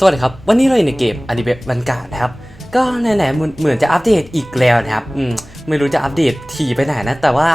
สวัสดีครับ วันนี้เราอยู่ในเกมอ n ิเบ e บันการนะครับ ก็ไหนๆเหมือนจะอัปเดตอีกแล้วนะครับอืมไม่รู้จะอัปเดตทีไปไหนนะ แต่ว่า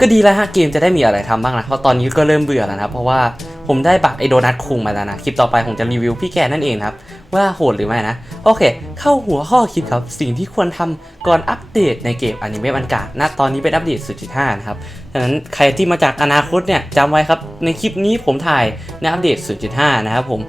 ก็ดีแล้วฮะเกมจะได้มีอะไรทำบ้างนะ เพราะตอนนี้ก็เริ่มเบื่อแล้วนะครับเพราะว่าผมได้บักไอโดนัทคุงมาแล้วนะ คลิปต่อไปผมจะรีวิวพี่แกนั่นเองครับ ว่าโหดหรือไม่นะ โอเค เข้าหัวข้อคลิปครับ สิ่งที่ควรทำก่อนอัปเดตในเกมอนิเมะบันการณตอนนี้เป็นอัปเดต0.5นะครับดังนั้นใครที่มาจากอนาคตเนี่ยจำไว้ครับ ในคลิปนี้ผมถ่ายในอัปเดต0.5นะครับผม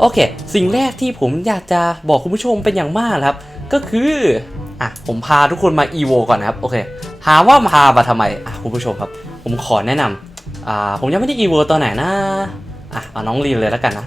โอเค สิ่งแรกที่ผมอยากจะบอกคุณผู้ชมเป็นอย่างมากนะครับ ก็คืออะผมพาทุกคนมา EVO ก่อนนะครับ โอเคถามว่าพามาทำไมอะคุณผู้ชมครับ ผมขอแนะนำอ่าผมยังไม่ได้ EVO ตัวไหนนะอะเอาน้องลีนเลยแล้วกันนะ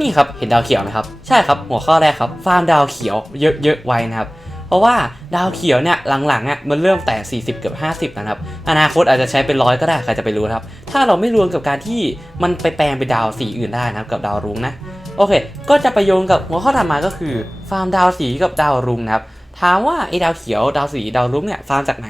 นี่ครับเห็นดาวเขียวไหมครับ ใช่ครับหัวข้อแรกครับฟาร์มดาวเขียวเยอะๆไว้นะครับ เพราะว่าดาวเขียวเนี่ยหลังๆอะมันเริ่มแต่ 40 เกือบ 50 นะครับ อนาคตอาจจะใช้เป็นร้อยก็ได้ใครจะไปรู้ครับ ถ้าเราไม่รวมกับการที่มันไปแปลงเป็นดาวสีอื่นได้นะครับกับดาวรุ้งนะ โอเค ก็จะไปโยงกับหัวข้อถัดมาก็คือ ฟาร์มดาวสีกับดาวรุ้งนะครับถามว่าไอ้ดาวเขียวดาวสีดาวรุ้งเนี่ยฟาร์มจากไหน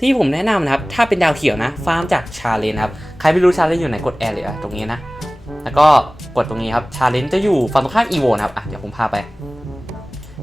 ที่ผมแนะนำนะครับ ถ้าเป็นดาวเขียวนะ ฟาร์มจากชาเลนนะครับใครไม่รู้ชาเลนอยู่ไหนกดแอร์เลยอะตรงนี้นะแล้วก็กดตรงนี้ครับชาเลนจะอยู่ฝั่งตรงข้ามอีโวนะครับอะเดี๋ยวผมพาไป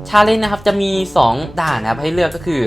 ชาเลนนะครับจะมี 2 ด่านนะครับให้เลือกก็คือ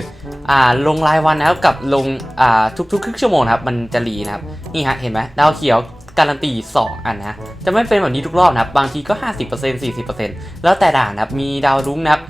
อ่าลงรายวันนะครับกับลงอ่าทุกๆ ครึ่งชั่วโมงนะครับมันจะรีนะครับนี่ฮะเห็นไหมดาวเขียว การันตี 2 อันนะ จะไม่เป็นแบบนี้ทุกรอบนะครับ บางทีก็ 50% 40%แล้วแต่ด่านนะครับ มีดาวรุ้งนะครับ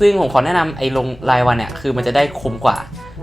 ซึ่งผมขอแนะนำไอ้ลงรายวันเนี่ย คือมันจะได้คมกว่า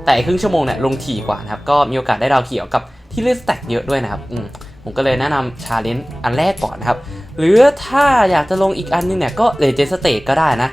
แต่ครึ่งชั่วโมงเนี่ยลงถี่กว่านะครับ ก็มีโอกาสได้ดาวเขียวกับที่เล่นสแต็กเยอะด้วยนะครับอืมผมก็เลยแนะนำชาเลนจ์อันแรกก่อนนะครับ หรือถ้าอยากจะลงอีกอันนึงเนี่ย ก็เลเจนสเตก็ได้นะ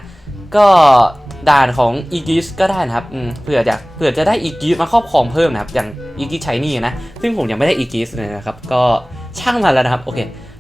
ก็ด่านของอีกิสก็ได้นะครับอืมเผื่ออยากเผื่อจะได้อีกิสมาครอบครองเพิ่มนะครับ อย่างอีกิสใช้นี่นะ ซึ่งผมยังไม่ได้อีกิสเลยนะครับ ก็ ช่างมันแล้วนะครับโอเค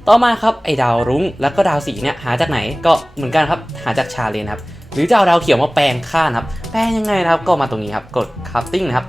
ต่อมาครับไอ้ดาวรุ้งแล้วก็ดาวสีเนี่ยหาจากไหนก็เหมือนกันครับหาจากชาเลนนะครับหรือจะเอาดาวเขียวมาแปลงค่านะครับ แปลงยังไงนะครับก็มาตรงนี้ครับกดคราฟติ้งนะครับ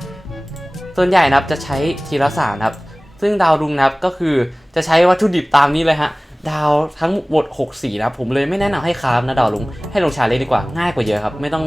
ส่วนใหญ่นะครับจะใช้ทีละสามนะครับ ซึ่งดาวรุ้งนะครับก็คือจะใช้วัตถุดิบตามนี้เลยฮะดาวทั้งหมด6สีนะครับผมเลยไม่แนะนำให้คราฟนะดาวลุงให้ลงชาเลนดีกว่าง่ายกว่าเยอะครับ ไม่ต้อง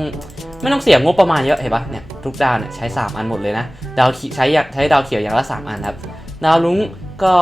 ไม่ต้องเสียงบประมาณเยอะเห็นปะเนี่ยทุกดาวเนี่ยใช้ 3 อันหมดเลยนะ ดาวเขีใช้อย่างใช้ดาวเขียวอย่างละ 3 อันครับ ดาวลุงก็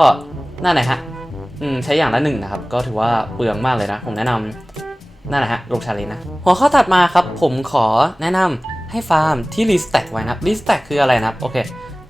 นั่นแหละฮะอืมใช้อย่างละหนึ่งนะครับ ก็ถือว่าเปลืองมากเลยนะ ผมแนะนำนั่นแหละฮะลงชาเลนนะ หัวข้อถัดมาครับ ผมขอแนะนำให้ฟาร์มที่รีสแต็กไว้นะรีสแต็กคืออะไรนะครับ โอเค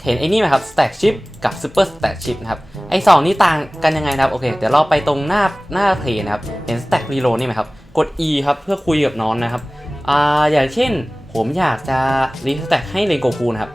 เห็นไอ้นี่ไหมครับ stack chip กับ super stack chip นะครับ ไอ้สองนี่ต่างกันยังไงนะครับ โอเค เดี๋ยวเราไปตรงหน้าหน้าเพลนะครับ เห็น stack reload นี่ไหมครับ กด e ครับ เพื่อคุยกับน้องนะครับ อ่า อย่างเช่น ผมอยากจะรีสแต็กให้เลนโกคูนะครับ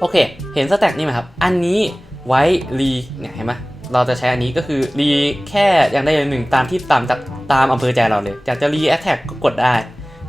โอเค เห็นสแต็กนี่ไหมครับ อันนี้ ไว้รีเนี่ยเห็นไหมเราจะใช้อันนี้ก็คือรีแค่อย่างใดอย่างหนึ่งตามที่ตามจากตามอำเภอใจเราเลย อยากจะรีแอ t แทกก็กดได้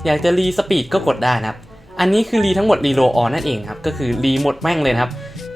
อยากจะรีสปีดก็กดได้นะครับ อันนี้คือรีทั้งหมดรีโลออนนั่นเองครับ ก็คือรีหมดแม่งเลยนะครับ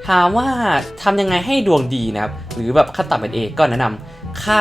ถามว่าทำยังไงให้ดวงดีนะครับ หรือแบบขั้นต่ำเป็นเอก็แนะนำค่า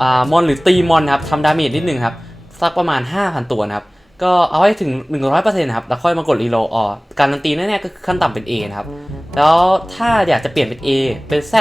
อ่ามอนหรือตีมอนนะครับทำดาเมจนิดนึงครับ สักประมาณ 5,000 ตัวนะครับ ก็เอาให้ถึง 100%นะครับ แล้วค่อยมากดรีโลออการันตีแน่ๆก็คือขั้นต่ำเป็น A นะครับ แล้วถ้าอยากจะเปลี่ยนเป็น A เป็น Z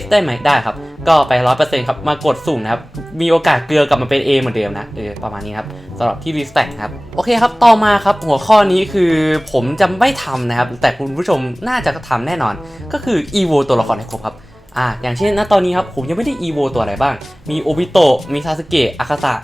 S ได้ไหมได้ครับ ก็ไป 100%ครับ มากดสุ่มนะครับ มีโอกาสเกลือกลับมาเป็น A เหมือนเดิมนะเออประมาณนี้ครับสำหรับที่รีสแต็กครับ โอเคครับ ต่อมาครับ หัวข้อนี้คือผมจะไม่ทำนะครับ แต่คุณผู้ชมน่าจะทำแน่นอน ก็คือ EVO ตัวละครให้ครบครับอ่าอย่างเช่นณตอนนี้ครับผมยังไม่ได้ EVO ตัวอะไรบ้าง มีโอบิโตะมีซาสึเกะอาคาสะ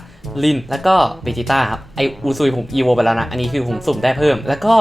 ลิน แล้วก็เบจิต้าครับ ไออูซุยผม EVO ไปแล้วนะ อันนี้คือผมสุ่มได้เพิ่ม แล้วก็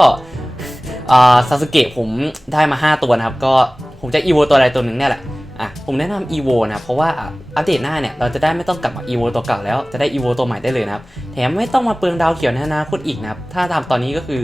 ซาสึเกะผมได้มา 5 ตัวนะครับ ก็ผมจะ EVO ตัวอะไรตัวหนึ่งเนี่ยแหละอะผมแนะนำ EVO นะ เพราะว่าอัปเดตหน้าเนี่ย เราจะได้ไม่ต้องกลับมา EVO ตัวเก่าแล้ว จะได้ EVO ตัวใหม่ได้เลยนะครับ แถมไม่ต้องมาเปลืองดาวเขียวในอนาคตอีกนะครับ ถ้าทำตอนนี้ก็คือ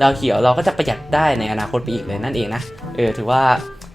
ดาวเขียวเราก็จะประหยัดได้ในอนาคตไปอีกเลยนั่นเองนะ เออถือว่า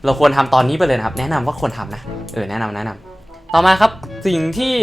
เราควรทำตอนนี้ไปเลยนะครับ แนะนำว่าควรทำนะ เออแนะนำแนะนำต่อมาครับสิ่งที่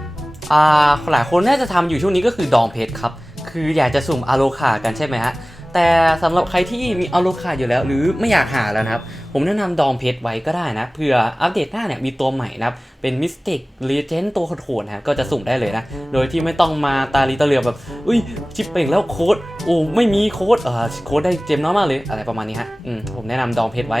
หลายคนน่าจะทำอยู่ช่วงนี้ก็คือดองเพชรครับ คืออยากจะสุ่มอโลคากันใช่ไหมฮะแต่สำหรับใครที่มีอโลคาอยู่แล้ว หรือไม่อยากหาแล้วนะครับ ผมแนะนำดองเพชรไว้ก็ได้นะเผื่ออัปเดตหน้าเนี่ยมีตัวใหม่นะครับเป็นมิสเ a กเลเจนตัวโหดๆนะก็จะสุ่มได้เลยนะ โดยที่ไม่ต้องมาตาลีตาเหลือแบบ อุ้ยชิปเป่งแล้วโค้ดโอ้ไม่มีโค้ดเออโค้ดได้เจมน้อยมากเลยอะไรประมาณนี้ฮะอืมผมแนะนำดองเพชรไว้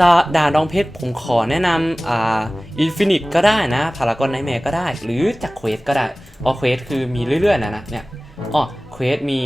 ดาด่าดองเพชรผมขอแนะนำอ่าอินฟินิตก็ได้นะพารากอนไนแมร์ก็ได้ หรือจากเควสก็ได้เพราะเควสคือมีเรื่อยๆนะนะเนี่ยอ๋อเควสมี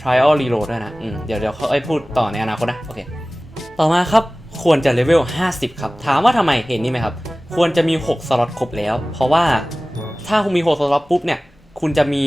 trial reload ด้วยนะ อืม เดี๋ยวเดี๋ยวเขาไอ้พูดต่อในอนาคตนะ โอเค ต่อมาครับ ควรจะเลเวล 50 ครับ ถามว่าทำไมเห็นนี่ไหมครับ ควรจะมี 6 สล็อตครบแล้ว เพราะว่าถ้าคุณมี 6 สล็อตปุ๊บเนี่ย คุณจะมี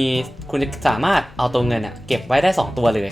คุณจะสามารถเอาตัวเงินอะเก็บไว้ได้ 2 ตัวเลย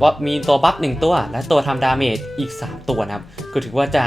ว่ามีตัวบัฟหนึ่งตัว และตัวทำดาเมจอีก 3 ตัวนะครับ ก็ถือว่าจะ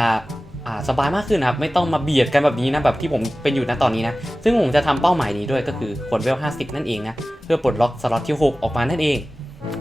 าสบายมากขึ้นนะครับ ไม่ต้องมาเบียดกันแบบนี้นะ แบบที่ผมเป็นอยู่ณตอนนี้นะ ซึ่งผมจะทำเป้าหมายนี้ด้วยก็คือคนเวล 50 นั่นเองนะ เพื่อปลดล็อกสล็อตที่ 6 ออกมานั่นเอง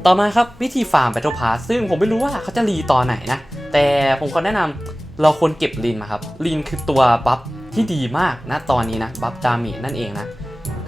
ต่อมาครับวิธีฟาร์ม Battle Pass ซึ่งผมไม่รู้ว่าเขาจะรีตอนไหนนะ แต่ผมขอแนะนำเราควรเก็บลีนมาครับลีนคือตัวบัฟที่ดีมากนะตอนนี้นะบัฟดาเมจนั่นเองนะ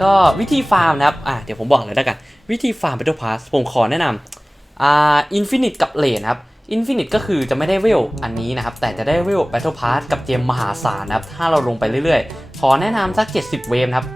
ก็วิธีฟาร์มนะครับอะเดี๋ยวผมบอกเลยแล้วกัน วิธีฟาร์ม Battle Pass ผมขอแนะนำอ่าอินฟินิตกับเลนครับอินฟินิตก็คือจะไม่ได้เวลอันนี้นะครับ แต่จะได้เวล Battle Pass กับเกมมหาศาลนะครับ ถ้าเราลงไปเรื่อยๆ ขอแนะนำสัก 70 เวฟนะครับ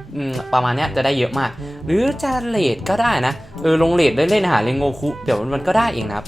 ประมาณนี้จะได้เยอะมาก หรือจะเลดก็ได้นะ เออ ลงเลดเล่นๆหาเลงโงคุ เดี๋ยวมันก็ได้เองนะครับ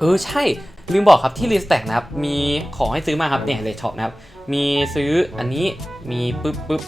เออ ใช่ ลืมบอกครับที่รีสแต็กนะครับมีของให้ซื้อมาครับเนี่ยเลดช็อปนะครับมีซื้ออันนี้มีปึ๊บปึ๊บ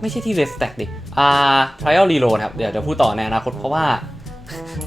ไม่ใช่ที่รีสแต็กดิอ่า trial reload นะครับเดี๋ยวเดี๋ยวพูดต่อในอนาคตเพราะว่า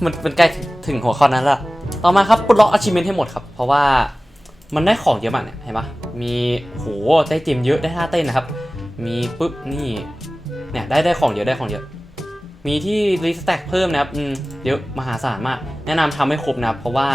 มันมันใกล้ถึงหัวข้อนั้นและต่อมาครับปลดล็อก achievement ให้หมดครับ เพราะว่ามันได้ของเยอะมากเนี่ยเห็นปะมีโหได้เจมเยอะได้ท่าเต้นนะครับ มีปุ๊บนี่เนี่ยได้ได้ของเยอะได้ของเยอะ มีที่รีสแต็กเพิ่มนะครับเยอะมหาศาลมาก แนะนำทำให้ครบนะครับเพราะว่า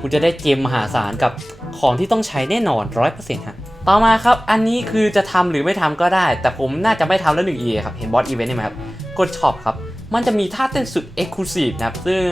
คุณจะได้เกมมหาศาลกับของที่ต้องใช้แน่นอน100%ฮะต่อมาครับอันนี้คือจะทำหรือไม่ทำก็ได้ แต่ผมน่าจะไม่ทำแล้วหนึ่งเอครับเห็นบอสอีเวนต์ไหมครับกดช็อปครับ มันจะมีท่าเต้นสุด Exclusive นะครับซึ่ง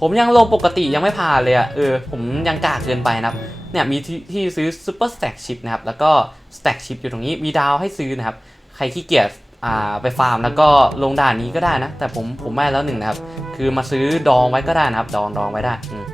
ผมยังลงปกติยังไม่ผ่านเลยอะเออผมยังกากเกินไปนะครับเนี่ยมีที่ที่ซื้อ Super Stack Chip นะครับแล้วก็ Stack Chip อยู่ตรงนี้มีดาวให้ซื้อนะครับใครขี้เกียจอ่าไปฟาร์มแล้วก็ลงด่านนี้ก็ได้นะ แต่ผมผมไม่แล้วหนึ่งนะครับ คือมาซื้อดองไว้ก็ได้นะครับ ดองดองไว้ได้อืม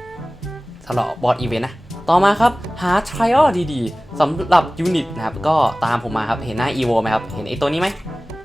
สำหรับบอสอีเวนต์นะ ต่อมาครับ หา trial ดีๆสำหรับยูนิตนะครับ ก็ตามผมมาครับ เห็นหน้า evo ไหมครับ เห็นไอ้ตัวนี้ไหม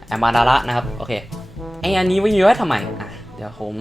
แอมาดาระนะครับ โอเคไออันนี้ไว้เยอะทำไมอะเดี๋ยวผม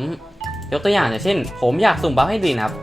ยกตัวอย่างอย่างเช่น ผมอยากสุ่มบัฟให้ดีนะครับ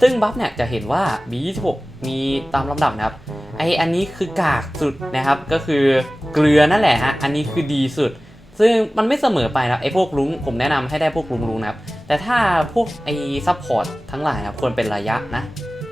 ซึ่งบัฟเนี่ยจะเห็นว่า B26 มีตามลำดับนะครับ ไออันนี้คือกากสุดนะครับ ก็คือเกลือนั่นแหละฮะ อันนี้คือดีสุด ซึ่งมันไม่เสมอไปนะไอ้พวกลุงผมแนะนำให้ได้พวกลุงลุงนะครับ แต่ถ้าพวกไอ้ซัพพอร์ตทั้งหลายนะครับควรเป็นระยะนะ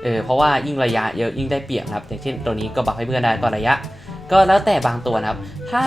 เออเพราะว่ายิ่งระยะเยอะยิ่งได้เปรียบนะครับ อย่างเช่นตัวนี้ก็บัฟให้เพื่อนได้ก็ระยะ ก็แล้วแต่บางตัวนะครับ ถ้า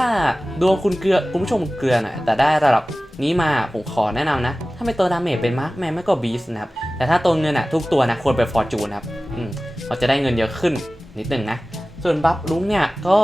ดวงคุณเกลือคุณผู้ชมเกลือหน่อยแต่ได้ระดับนี้มาผมขอแนะนำนะ ถ้าไม่ตัวดาเมจเป็นมาร์คแมนไม่ก็บีสนะครับ แต่ถ้าตัวเงินอะทุกตัวนะควรเป็นฟอร์จูนครับอืมเราจะได้เงินเยอะขึ้นนิดหนึ่งนะ ส่วนบัฟลุงเนี่ยก็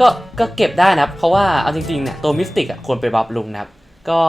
ก็ก็เก็บได้นะครับ เพราะว่าเอาจริงๆเนี่ยตัวมิสติกอะควรเป็นบัฟลุงนะครับ ก็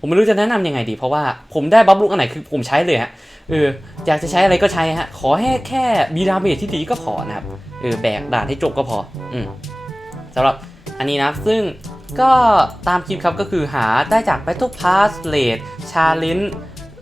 ผมไม่รู้จะแนะนำยังไงดี เพราะว่าผมได้บัฟลุงอันไหนคือผมใช้เลยฮะเอออยากจะใช้อะไรก็ใช้ฮะ ขอให้แค่มีดาเมจที่ดีก็พอนะครับเออแบกด่านให้จบก็พออืมสำหรับอันนี้นะซึ่งก็ตามคลิปครับก็คือหาได้จาก Battle Pass r a t Challenge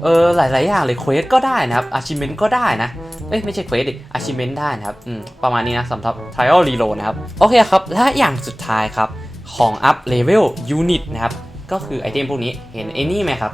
เออหลายๆอย่างเลยเควสก็ได้นะครับ Achievement ก็ได้นะเอ้ยไม่ใช่เควสดิ Achievement ได้นะครับอืมประมาณนี้นะสำหรับ Trial Reload นะครับโอเคครับและอย่างสุดท้ายครับของ Up Level Unit นะครับก็คือไอเทมพวกนี้เห็นไอ้นี่ไหมครับ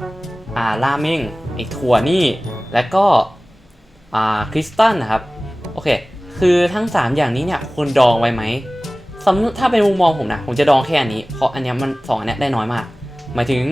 อ่าราเมงไอ้ถั่วนี่ และก็อ่าคริสตัลนะครับโอเค คือทั้ง 3 อย่างนี้เนี่ยควรดองไว้ไหมสำถ้าเป็นมุมมองผมนะ ผมจะดองแค่อันนี้ เพราะอันเนี้ยมันสองอันนี้ได้น้อยมาก หมายถึง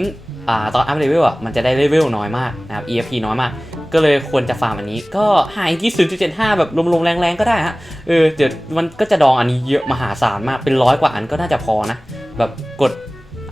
ตอนอัพเลเวลอะมันจะได้เลเวลน้อยมากนะครับ EFP น้อยมาก ก็เลยควรจะฟาร์มอันนี้ก็หายที่0.75 แบบลมๆแรงๆก็ได้ฮะเออเดี๋ยวมันก็จะดองอันนี้เยอะมหาศาลมากเป็นร้อยกว่าอันก็น่าจะพอนะ แบบกด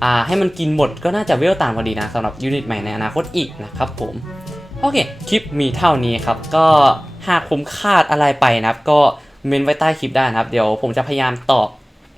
อ่าให้มันกินหมดก็น่าจะเวลต่างพอดีนะสำหรับยูนิตใหม่ในอนาคตอีกนะครับผมโอเค คลิปมีเท่านี้ครับ ก็หากผมคาดอะไรไปนะครับ ก็เมนไว้ใต้คลิปได้นะครับ เดี๋ยวผมจะพยายามตอบ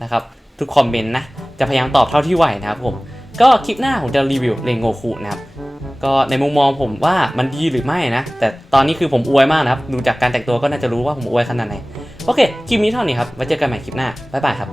นะครับ ทุกคอมเมนต์นะ จะพยายามตอบเท่าที่ไหวนะครับผม ก็คลิปหน้าผมจะรีวิวเลงโงคุนะครับก็ในมุมมองผมว่ามันดีหรือไม่นะ แต่ตอนนี้คือผมอวยมากนะครับ ดูจากการแต่งตัวก็น่าจะรู้ว่าผมอวยขนาดไหน โอเค คลิปนี้เท่านี้ครับ ไว้เจอกันใหม่คลิปหน้า บ๊ายบายครับ